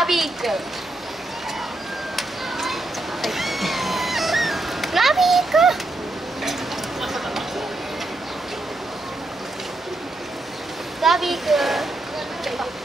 ラビーく。んラビーく。んラビーく。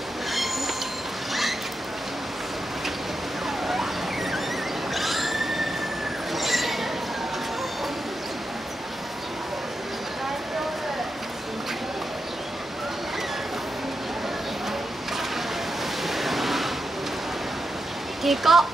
でか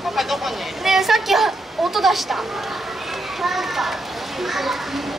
ねえさっき音出した